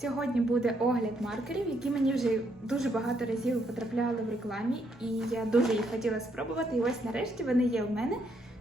Сьогодні буде огляд маркерів, які мені вже дуже багато разів потрапляли в рекламі, і я дуже їх хотіла спробувати. І ось нарешті вони є в мене.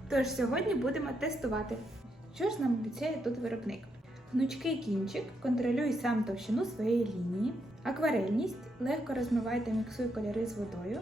Тож сьогодні будемо тестувати. Що ж нам обіцяє тут виробник? Гнучкий кінчик, контролюй сам товщину своєї лінії, акварельність, легко розмивай та міксуй кольори з водою,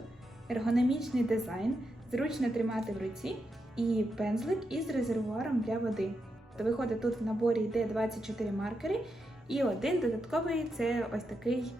ергономічний дизайн, зручно тримати в руці і пензлик із резервуаром для води. То виходить, тут в наборі йде 24 маркери, і один додатковий це ось такий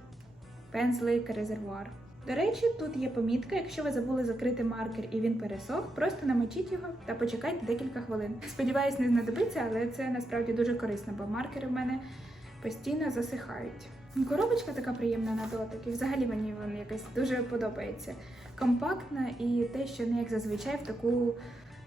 пензлик резервуар. До речі, тут є помітка, якщо ви забули закрити маркер і він пересох, просто намочіть його та почекайте декілька хвилин. Сподіваюсь, не знадобиться, але це насправді дуже корисно, бо маркери в мене постійно засихають. Коробочка така приємна на дотик, і взагалі мені вона якась дуже подобається. Компактна і те, що не як зазвичай в таку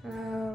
е,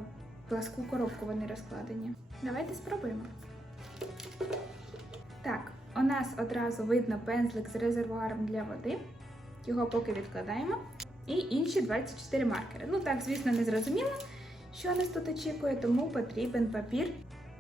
пласку коробку вони розкладені. Давайте спробуємо. Так, у нас одразу видно пензлик з резервуаром для води. Його поки відкладаємо. І інші 24 маркери. Ну так, звісно, не зрозуміло, що нас тут очікує, тому потрібен папір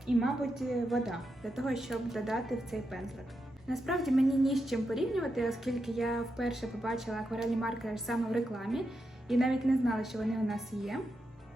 і, мабуть, вода для того, щоб додати в цей пензлик. Насправді мені ні з чим порівнювати, оскільки я вперше побачила акварельні маркери саме в рекламі і навіть не знала, що вони у нас є.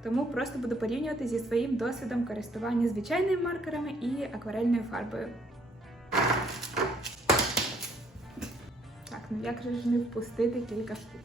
Тому просто буду порівнювати зі своїм досвідом користування звичайними маркерами і акварельною фарбою. Ну як же ж не впустити кілька штук?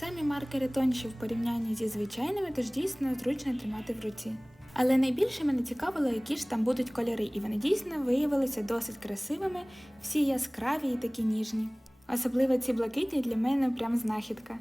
Самі маркери тонші в порівнянні зі звичайними, тож дійсно зручно тримати в руці. Але найбільше мене цікавило, які ж там будуть кольори, і вони дійсно виявилися досить красивими, всі яскраві і такі ніжні. Особливо ці блакитні для мене прям знахідка.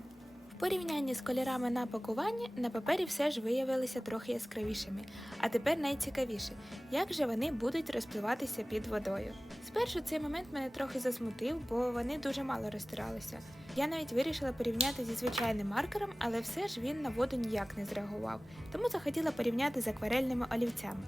Порівнянні з кольорами на пакуванні на папері все ж виявилися трохи яскравішими. А тепер найцікавіше, як же вони будуть розпливатися під водою. Спершу цей момент мене трохи засмутив, бо вони дуже мало розтиралися. Я навіть вирішила порівняти зі звичайним маркером, але все ж він на воду ніяк не зреагував, тому захотіла порівняти з акварельними олівцями.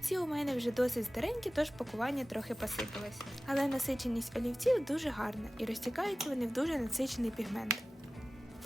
Ці у мене вже досить старенькі, тож пакування трохи посипалось. Але насиченість олівців дуже гарна і розтікаються вони в дуже насичений пігмент.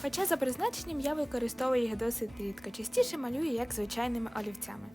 Хоча за призначенням я використовую їх досить рідко, частіше малюю як звичайними олівцями.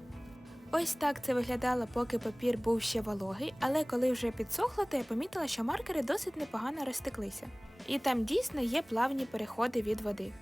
Ось так це виглядало, поки папір був ще вологий, але коли вже підсохло, то я помітила, що маркери досить непогано розтеклися. І там дійсно є плавні переходи від води.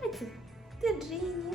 Дивіться, ти Джині.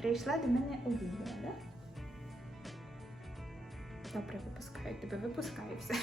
Прийшла до мене у так? Добре, випускаю тебе, випускаю все.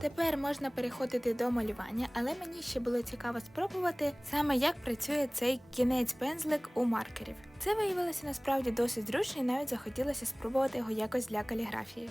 Тепер можна переходити до малювання, але мені ще було цікаво спробувати саме як працює цей кінець пензлик у маркерів. Це виявилося насправді досить зручно і навіть захотілося спробувати його якось для каліграфії.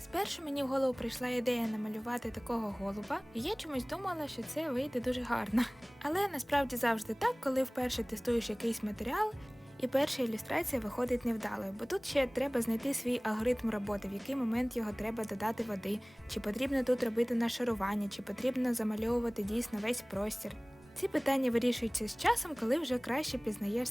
Спершу мені в голову прийшла ідея намалювати такого голуба, і я чомусь думала, що це вийде дуже гарно. Але насправді завжди так, коли вперше тестуєш якийсь матеріал, і перша ілюстрація виходить невдалою, бо тут ще треба знайти свій алгоритм роботи, в який момент його треба додати води, чи потрібно тут робити нашарування, чи потрібно замальовувати дійсно весь простір. Ці питання вирішуються з часом, коли вже краще пізнаєш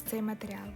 цей матеріал.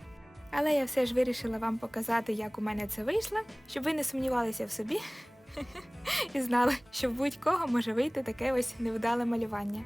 Але я все ж вирішила вам показати, як у мене це вийшло, щоб ви не сумнівалися в собі і знали, що в будь-кого може вийти таке ось невдале малювання.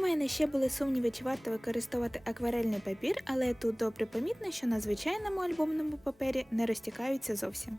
Мене ще були сумніви, чи варто використовувати акварельний папір, але тут добре помітно, що на звичайному альбомному папері не розтікаються зовсім.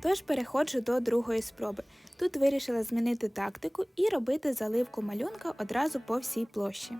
Тож переходжу до другої спроби. Тут вирішила змінити тактику і робити заливку малюнка одразу по всій площі.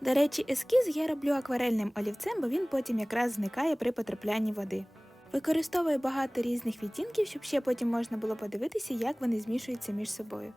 До речі, ескіз я роблю акварельним олівцем, бо він потім якраз зникає при потраплянні води. Використовую багато різних відтінків, щоб ще потім можна було подивитися, як вони змішуються між собою.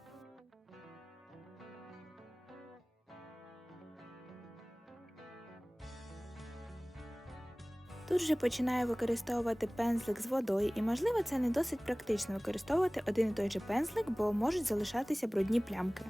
Тут же починаю використовувати пензлик з водою, і можливо це не досить практично використовувати один і той же пензлик, бо можуть залишатися брудні плямки.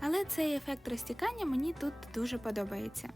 Але цей ефект розтікання мені тут дуже подобається.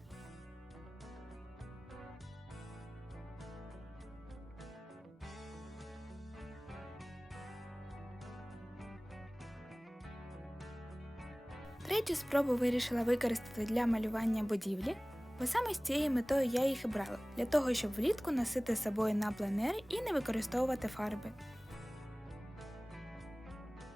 Третю спробу вирішила використати для малювання будівлі, бо саме з цією метою я їх і брала, для того, щоб влітку носити з собою на пленер і не використовувати фарби.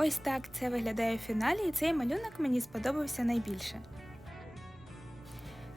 Ось так це виглядає в фіналі, і цей малюнок мені сподобався найбільше.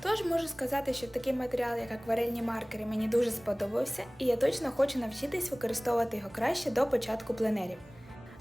Тож можу сказати, що такий матеріал, як акварельні маркери, мені дуже сподобався, і я точно хочу навчитись використовувати його краще до початку пленерів.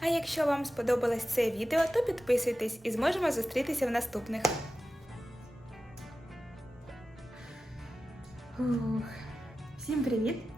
А якщо вам сподобалось це відео, то підписуйтесь і зможемо зустрітися в наступних. Ух. Всім привіт!